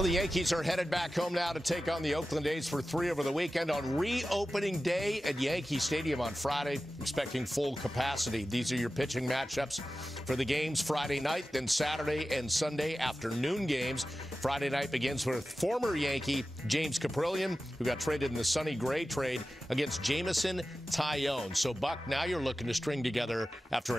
Well, the Yankees are headed back home now to take on the Oakland A's for three over the weekend on reopening day at Yankee Stadium on Friday, expecting full capacity. These are your pitching matchups for the games Friday night, then Saturday and Sunday afternoon games. Friday night begins with former Yankee James Kaprielian, who got traded in the Sonny Gray trade, against Jameson Taillon. So, Buck, now you're looking to string together after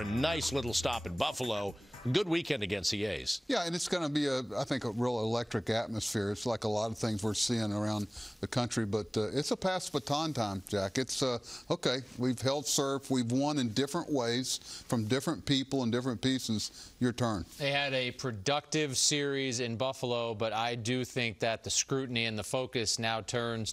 a nice little stop in Buffalo good weekend against the A's. Yeah, and it's going to be, a, I think, a real electric atmosphere. It's like a lot of things we're seeing around the country, but uh, it's a pass baton time, Jack. It's uh, okay. We've held serve. We've won in different ways from different people and different pieces. Your turn. They had a productive series in Buffalo, but I do think that the scrutiny and the focus now turns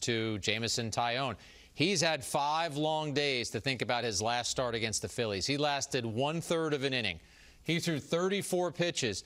to Jameson Taillon. He's had five long days to think about his last start against the Phillies. He lasted one third of an inning. He threw 34 pitches.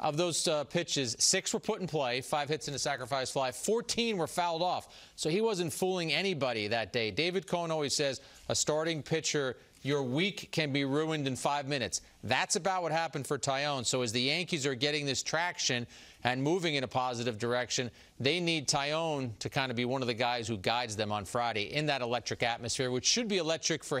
Of those uh, pitches, six were put in play, five hits and a sacrifice fly, 14 were fouled off. So he wasn't fooling anybody that day. David Cone always says a starting pitcher your week can be ruined in five minutes. That's about what happened for Taillon. So as the Yankees are getting this traction and moving in a positive direction, they need Taillon to kind of be one of the guys who guides them on Friday in that electric atmosphere, which should be electric for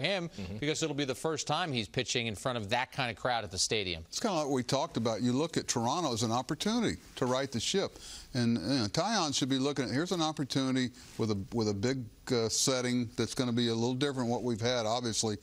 him mm-hmm. because it'll be the first time he's pitching in front of that kind of crowd at the stadium. It's kind of like we talked about. You look at Toronto as an opportunity to right the ship. And you know, Taillon should be looking at here's an opportunity with a with a big uh, setting that's going to be a little different what we've had, obviously.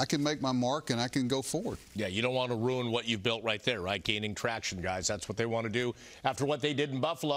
I can make my mark and I can go forward. Yeah, you don't want to ruin what you've built right there, right? Gaining traction, guys. That's what they want to do after what they did in Buffalo.